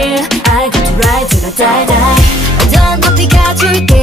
I got to ride till I die, die. 어떤 커피 가줄게.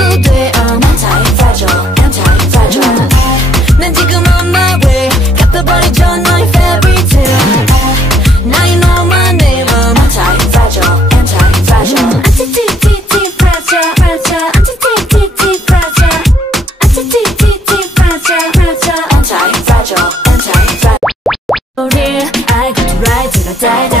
달달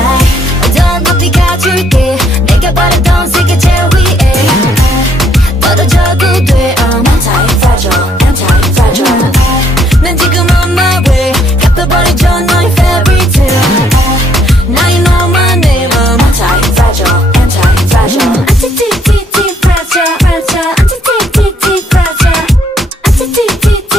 어두운 커피 가줄게. 내가 바른